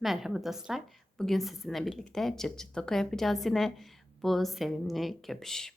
Merhaba dostlar. Bugün sizinle birlikte çıt çıt toka yapacağız yine. Bu sevimli köpüş.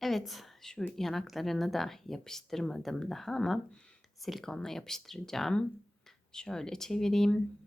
Evet, şu yanaklarını da yapıştırmadım daha ama silikonla yapıştıracağım. Şöyle çevireyim.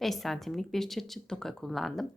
5 santimlik bir çıt çıt toka kullandım.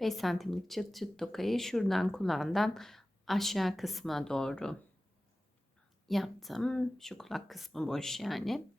5 santimlik çıt çıt tokayı şuradan kulağından aşağı kısma doğru yaptım. Şu kulak kısmı boş yani.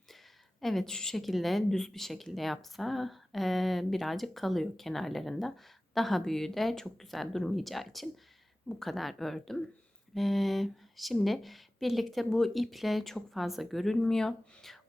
Evet şu şekilde düz bir şekilde yapsa e, birazcık kalıyor kenarlarında. Daha büyüğü de çok güzel durmayacağı için bu kadar ördüm. E, şimdi birlikte bu iple çok fazla görülmüyor.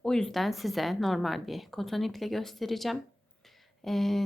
O yüzden size normal bir koton iple göstereceğim. E,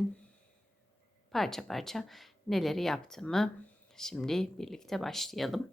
parça parça neleri yaptığımı şimdi birlikte başlayalım.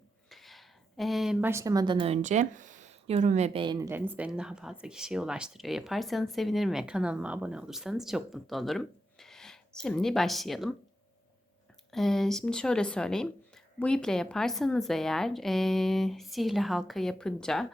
E, başlamadan önce Yorum ve beğenileriniz beni daha fazla kişiye ulaştırıyor. Yaparsanız sevinirim ve kanalıma abone olursanız çok mutlu olurum. Şimdi başlayalım. Ee, şimdi şöyle söyleyeyim. Bu iple yaparsanız eğer e, sihirli halka yapınca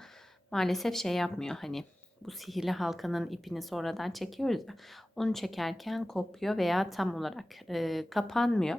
maalesef şey yapmıyor hani bu sihirli halkanın ipini sonradan çekiyoruz ya onu çekerken kopuyor veya tam olarak e, kapanmıyor.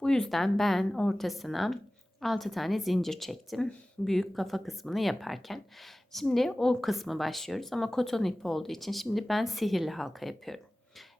Bu yüzden ben ortasına 6 tane zincir çektim. Büyük kafa kısmını yaparken. Şimdi o kısmı başlıyoruz ama koton ipi olduğu için şimdi ben sihirli halka yapıyorum.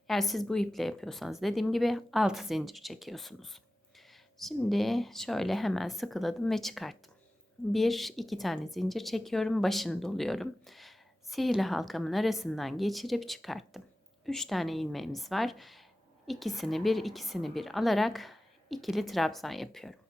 Eğer siz bu iple yapıyorsanız dediğim gibi 6 zincir çekiyorsunuz. Şimdi şöyle hemen sıkıladım ve çıkarttım. 1 2 tane zincir çekiyorum, başını doluyorum. Sihirli halkamın arasından geçirip çıkarttım. 3 tane ilmeğimiz var. İkisini bir, ikisini bir alarak ikili trabzan yapıyorum.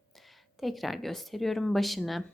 Tekrar gösteriyorum başını.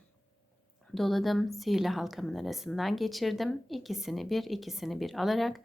Doladım. Sihirli halkamın arasından geçirdim. İkisini bir, ikisini bir alarak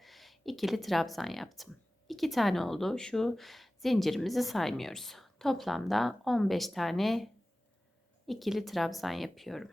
ikili trabzan yaptım. İki tane oldu. Şu zincirimizi saymıyoruz. Toplamda 15 tane ikili trabzan yapıyorum.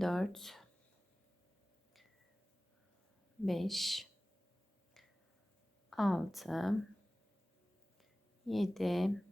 4 5 6 7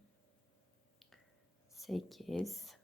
8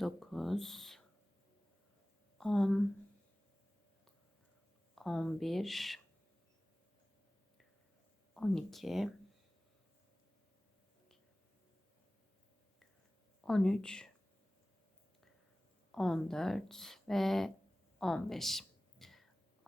9 10 11 12 13 14 ve 15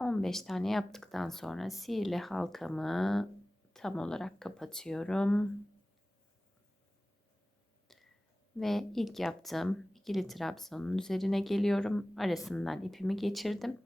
15 tane yaptıktan sonra sihirli halkamı tam olarak kapatıyorum. Ve ilk yaptığım ikili trabzanın üzerine geliyorum. Arasından ipimi geçirdim.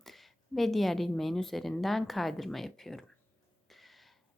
Ve diğer ilmeğin üzerinden kaydırma yapıyorum.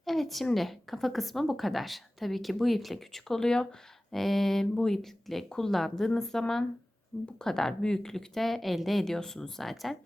Evet şimdi kafa kısmı bu kadar. Tabii ki bu iple küçük oluyor. Ee, bu iple kullandığınız zaman bu kadar büyüklükte elde ediyorsunuz zaten.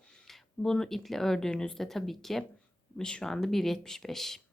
Bunu iple ördüğünüzde tabii ki şu anda 1.75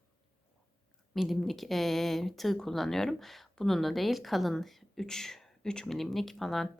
milimlik e, tığ kullanıyorum. Bununla değil kalın 3 3 milimlik falan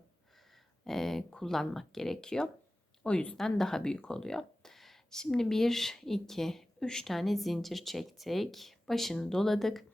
e, kullanmak gerekiyor. O yüzden daha büyük oluyor. Şimdi 1 2 3 tane zincir çektik. Başını doladık.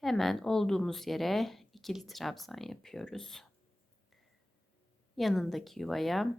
Hemen olduğumuz yere ikili trabzan yapıyoruz. Yanındaki yuvaya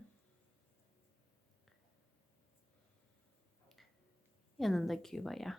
yanındaki yuvaya.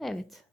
Evet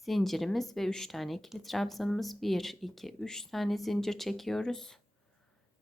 zincirimiz ve 3 tane ikili trabzanımız 1 2 3 tane zincir çekiyoruz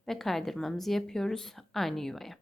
ve kaydırmamızı yapıyoruz aynı yuvaya.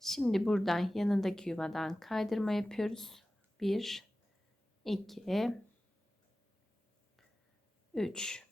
Şimdi buradan yanındaki yuvadan kaydırma yapıyoruz. 1 2 3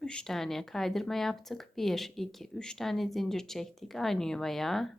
3 tane kaydırma yaptık. 1 2 3 tane zincir çektik aynı yuvaya.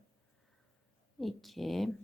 2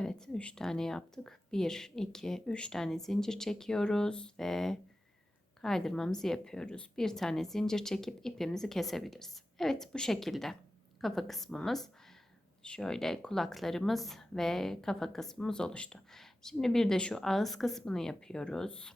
Evet 3 tane yaptık. 1, 2, 3 tane zincir çekiyoruz ve kaydırmamızı yapıyoruz. Bir tane zincir çekip ipimizi kesebiliriz. Evet bu şekilde kafa kısmımız şöyle kulaklarımız ve kafa kısmımız oluştu. Şimdi bir de şu ağız kısmını yapıyoruz.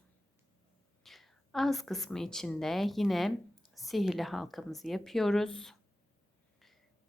Ağız kısmı içinde yine sihirli halkamızı yapıyoruz.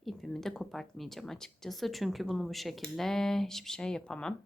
İpimi de kopartmayacağım açıkçası. Çünkü bunu bu şekilde hiçbir şey yapamam.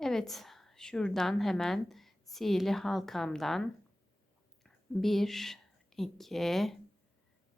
Evet. Şuradan hemen sihirli halkamdan 1, 2,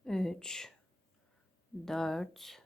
3, 4,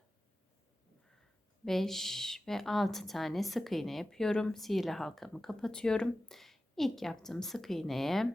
5 ve 6 tane sık iğne yapıyorum. Sihirli halkamı kapatıyorum. İlk yaptığım sık iğneye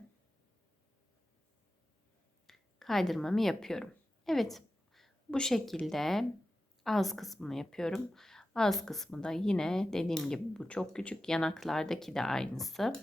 kaydırmamı yapıyorum. Evet bu şekilde ağız kısmını yapıyorum. Ağız kısmı da yine dediğim gibi bu çok küçük yanaklardaki de aynısı.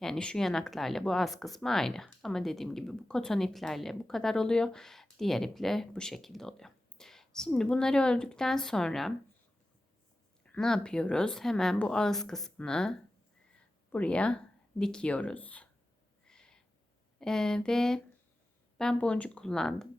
Yani şu yanaklarla bu ağız kısmı aynı. Ama dediğim gibi bu koton iplerle bu kadar oluyor. Diğer iple bu şekilde oluyor. Şimdi bunları ördükten sonra ne yapıyoruz? Hemen bu ağız kısmını buraya dikiyoruz. Ee, ve ben boncuk kullandım.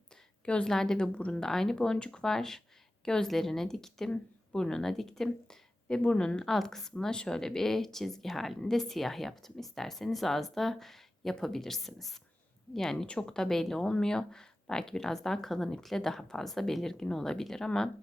Gözlerde ve burunda aynı boncuk var. Gözlerine diktim, burnuna diktim ve burnunun alt kısmına şöyle bir çizgi halinde siyah yaptım. İsterseniz az da yapabilirsiniz. Yani çok da belli olmuyor. Belki biraz daha kalın iple daha fazla belirgin olabilir ama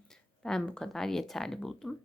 ben bu kadar yeterli buldum.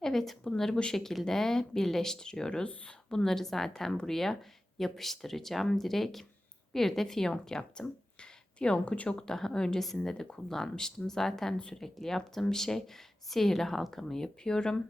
Evet bunları bu şekilde birleştiriyoruz. Bunları zaten buraya yapıştıracağım direkt. Bir de fiyonk yaptım. Fiyonku çok daha öncesinde de kullanmıştım. Zaten sürekli yaptığım bir şey. Sihirli halkamı yapıyorum.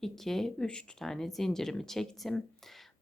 2, 3 tane zincirimi çektim.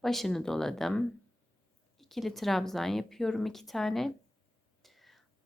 Başını doladım. İkili trabzan yapıyorum 2 tane.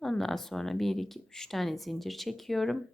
Ondan sonra 1, 2, 3 tane zincir çekiyorum.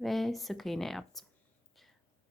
Ve sık iğne yaptım.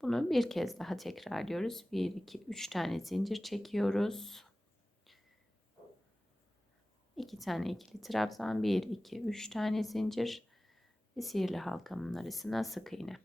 Bunu bir kez daha tekrarlıyoruz. 1, 2, 3 tane zincir çekiyoruz. 2 tane ikili trabzan, 1, 2, 3 tane zincir ve sihirli halkamın arasına sık iğne.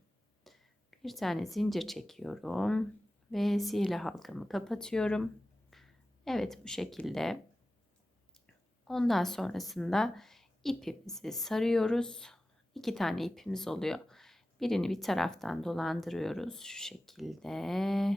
Bir tane zincir çekiyorum ve sihirli halkamı kapatıyorum. Evet bu şekilde. Ondan sonrasında ipimizi sarıyoruz. İki tane ipimiz oluyor. Birini bir taraftan dolandırıyoruz şu şekilde.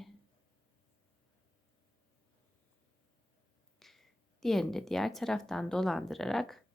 Diğerini de diğer taraftan dolandırarak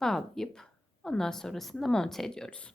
bağlayıp ondan sonrasında monte ediyoruz.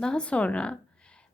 Daha sonra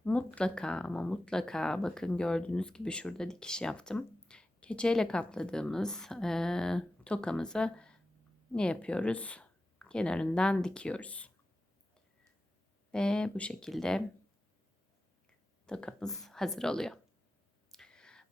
mutlaka ama mutlaka bakın gördüğünüz gibi şurada dikiş yaptım. Keçeyle kapladığımız e, tokamızı ne yapıyoruz? Kenarından dikiyoruz. Ve bu şekilde tokamız hazır oluyor.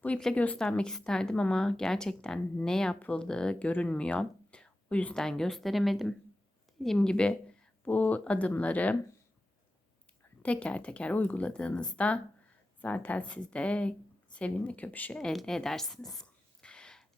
Bu iple göstermek isterdim ama gerçekten ne yapıldığı görünmüyor. O yüzden gösteremedim. Dediğim gibi bu adımları teker teker uyguladığınızda zaten siz de sevimli köpüşü elde edersiniz.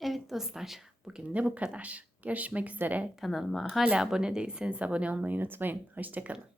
Evet dostlar bugün de bu kadar. Görüşmek üzere kanalıma hala abone değilseniz abone olmayı unutmayın. Hoşçakalın.